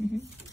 Mm-hmm.